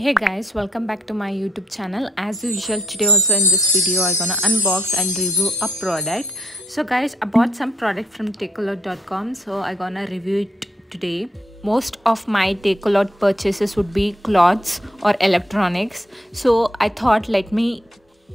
hey guys welcome back to my youtube channel. As usual today also in this video i'm gonna unbox and review a product. So guys i bought some product from takealot.com so i'm gonna review it today. Most of my takealot purchases would be clothes or electronics. So i thought let me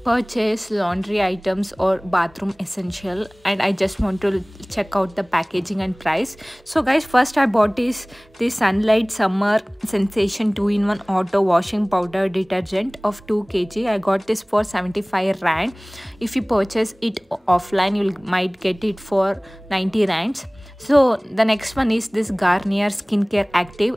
purchase laundry items or bathroom essential and i just want to check out the packaging and price. So guys first i bought this the sunlight summer sensation 2-in-1 auto washing powder detergent of 2 kg. I got this for 75 rand. If you purchase it offline you might get it for 90 rands. So the next one is this garnier skincare active.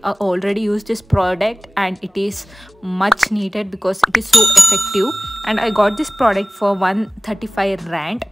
I already used this product and it is much needed because it is so effective and i got this product for 135 rand.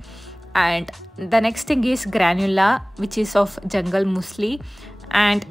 And the next thing is granula which is of jungle muesli. And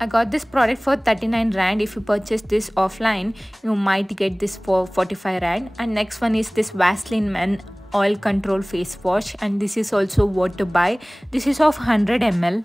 I got this product for 39 rand. If you purchase this offline, you might get this for 45 rand. And next one is this Vaseline Men oil control face wash. And this is also what to buy. This is of 100 ml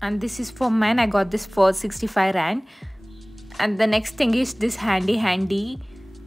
and this is for men. I got this for 65 rand. And the next thing is this Handy Andy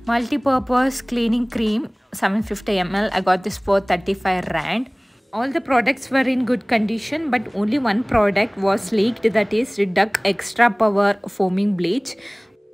multi-purpose cleaning cream 750 ml i got this for 35 rand all the products were in good condition but only one product was leaked that is reduct extra power foaming bleach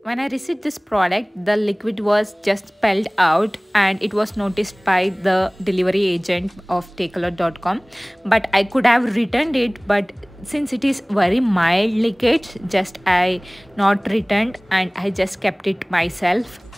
when I received this product, the liquid was just spelled out and it was noticed by the delivery agent of takealot.com. But I could have returned it, but since it is very mild leakage, just I not returned and I just kept it myself.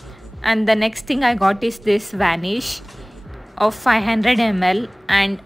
And the next thing I got is this Vanish of 500 ml and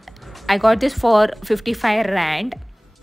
I got this for 55 rand.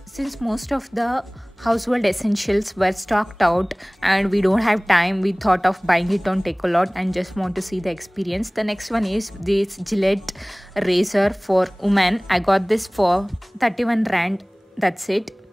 Since most of the household essentials were stocked out and we don't have time we thought of buying it on takealot and just want to see the experience. The next one is this gillette razor for women. I got this for 31 rand. That's it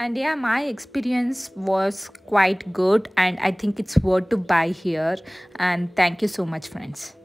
and yeah my experience was quite good and i think it's worth to buy here. And thank you so much friends